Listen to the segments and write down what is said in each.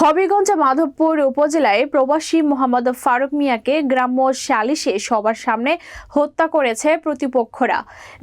হবিগঞ্জ মাধবপুর উপজেলায় প্রবাসী মোহাম্মদ ফারুক মিয়াকে গ্রাম্য সালিশে সবার সামনে হত্যা করেছে প্রতিপক্ষরা।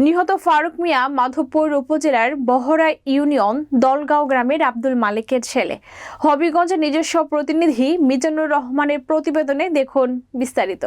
নিহত ফারুক মিয়া মাধবপুর উপজেলার বহরা ইউনিয়ন দলগাঁও গ্রামের আব্দুল মালিকের ছেলে। হবিগঞ্জের নিজস্ব প্রতিনিধি মিজানুর রহমানের প্রতিবেদনে দেখুন বিস্তারিত।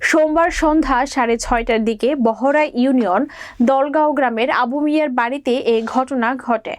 সোমবার সন্ধ্যা সাড়ে ছয়টার দিকে বহরা ইউনিয়ন দলগাঁও গ্রামের আবু মিয়ার বাড়িতে এই ঘটনা ঘটে।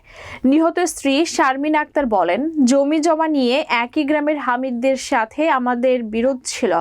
নিহত স্ত্রী শারমিন আক্তার বলেন, জমি জমা নিয়ে একই গ্রামের হামিদদের সাথে আমাদের বিরোধ ছিল।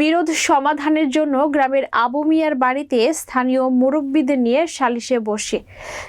বিরোধ সমাধানের জন্য গ্রামের আবু মিয়ার বাড়িতে স্থানীয় মুরব্বীদের নিয়ে সালিশে বসি।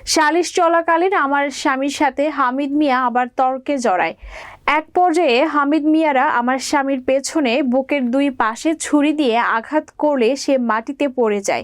সালিশ চলাকালীন আমার স্বামীর সাথে হামিদ মিয়া আবার তর্কে জড়ায়। এক পর্যায়ে হামিদ মিয়ারা আমার স্বামীর পেছনে বুকের দুই পাশে ছুরি দিয়ে আঘাত করলে সে মাটিতে পড়ে যায়।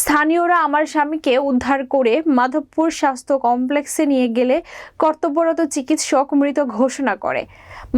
স্থানীয়রা আমার স্বামীকে উদ্ধার করে মাধবপুর স্বাস্থ্য কমপ্লেক্সে নিয়ে গেলে কর্তব্যরত চিকিৎসক মৃত ঘোষণা করে।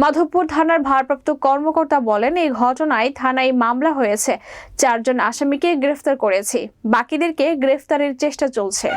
মাধবপুর থানার ভারপ্রাপ্ত কর্মকর্তা বলেন, এই ঘটনায় থানায় মামলা হয়েছে। চারজন আসামিকে গ্রেফতার করেছি। বাকিদেরকে গ্রেফতারের চেষ্টা চলছে।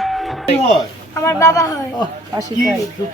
আমার বাবা হয়। কি?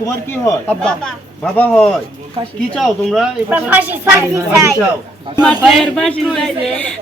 তোমার কি হয়? বাবা। হয়। কি চাও তোমরা? এবার ফাঁসি ফাঁসি ফাঁসি চাই। চাও? আমার ভাইয়ের বাসি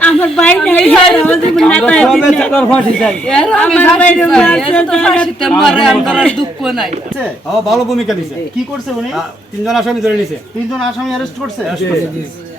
আমার ভাই নাই আর আমাদের না পাই আমার ভাইয়ের বাসিতে মরে আমার দুঃখ নাই। আছে? ভালো ভূমিকা দিছে কি করছে উনি? তিনজন আসামি ধরে নিছে। তিনজন আসামি অ্যারেস্ট করছে।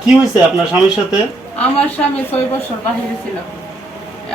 কি হয়েছে আপনার স্বামীর সাথে? আমার স্বামী ছয় বছর বাহিরে ছিল।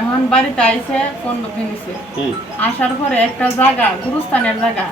এখন বাড়িতে আইছে পনেরো দিন দিছে আসার পরে একটা জায়গা গুরুস্থানের জায়গা।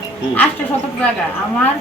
আষ্ট শতক জায়গা। আমার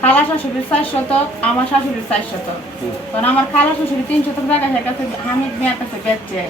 খালা শাশুড়ির চার শতক আমার শাশুড়ির চার শতক কারণ আমার খালা শাশুড়ি তিন শতক জায়গা সে কাছে হামিদ মিয়ার কাছে বেচছে।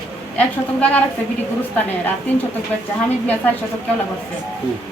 এক শতক জায়গা রাখছে বিডি গুরুস্থানের আর তিন শতক বেচছে। হামিদ মিয়া চার শতক কেওলা করছে।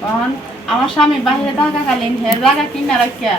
তখন আমার স্বামী বাহিরে থাকা কালীন হে জায়গা কিনা রাখিয়া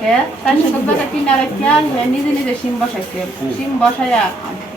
হে চার শতক জায়গা কিনা রাখিয়া হে নিজে নিজে সিম বসাইছে। সিম বসাইয়া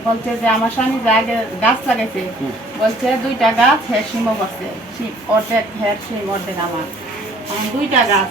বলছে যে আমার স্বামী যে আগে গাছ লাগাইছে বলছে দুইটা গাছ হ্যাঁ সিমও করছে সিম অর্ধেক হ্যাঁ সিম অর্ধেক আমার। আমার দুইটা গাছ।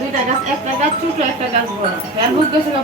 দুইটা গাছ একটা গাছ ছোট একটা গাছ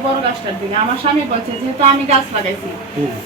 বড়। গাছটার দিকে। আমার স্বামী বলছে যেহেতু আমি গাছ লাগাইছি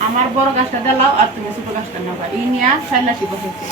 আমার বড় গাছটা দিলাও আর তুমি ছোট গাছটা নেবা এই নিয়ে সাইলাসি বসেছে।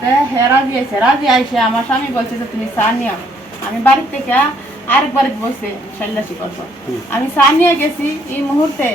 তো হ্যাঁ রাজি আছে রাজি আইসে। আমার স্বামী বলছে যে তুমি চা নিও। আমি বাড়ির থেকে আরেকবার বসে সাইলাসি করব। আমি চা নিয়ে গেছি এই মুহূর্তে।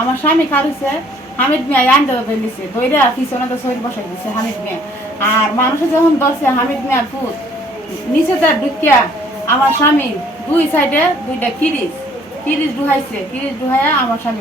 আমার স্বামী কারুছে হামিদ মিয়া আনতে দিছে। দইরা পিছনে তো শরীর বসাই দিছে হামিদ মিয়া। আর মানুষে যখন ধরছে হামিদ মিয়ার ফুট নিচে তার ঢুকিয়া আমার স্বামী দুই সাইডে দুইটা ডুহাইছে ডুহাইয়া আমার স্বামী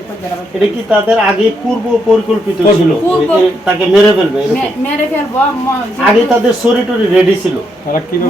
এটা কি তাদের আগে পূর্ব পরিকল্পিত ছিল? তাকে মেরে ফেলবে এরকম? মেরে ফেলব আগে তাদের শরী রেডি ছিল।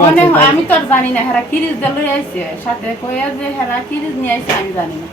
মনে হয় আমি তো আর জানি না হেরা কিরিজ দিয়ে লই আইছে। সাথে কইয়া যে হেরা কিরিজ নিয়ে আইছে আমি জানি না।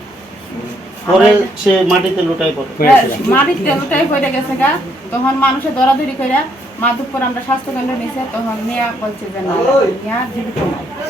পরে সে মাটিতে লুটাই পড়ে। হ্যাঁ, মাটির তেলটাই পড়ে গেছে গা। তখন মানুষে দরাদরি করে মাধবপুর আমরা স্বাস্থ্য কেন্দ্র নিছে তখন মিয়া বলছে যে না মিয়া জীবিত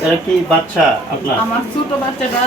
এরা কি বাচ্চা আপনার? আমার ছোট বাচ্চাটা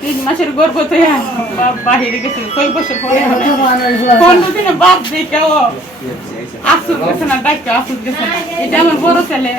তিন মাসের গর্ভ থেকে বাপ বাহিরে গেছে ছয় বছর পরে। পনেরো দিনে বাপ দেখে ও আসুক গেছে না ডাক্তার আসুক গেছে এটা আমার বড় ছেলে।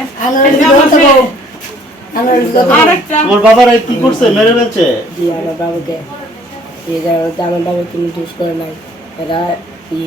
এটা আমার মেয়ে। আরেকটা আমার বাবারা কি করছে মেরে ফেলছে? জি আমার বাবাকে। এই যে আমার বাবা তুমি দোষ করে নাই এরা ই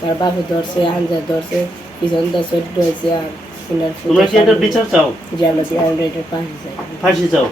তার বাপে ধরছে আঞ্জা ধরছে পিছন দা চরিত্র হয়েছে আর তোমরা কি এটার বিচার চাও? যে আমরা এটার পাশে যাই ফাঁসি চাও?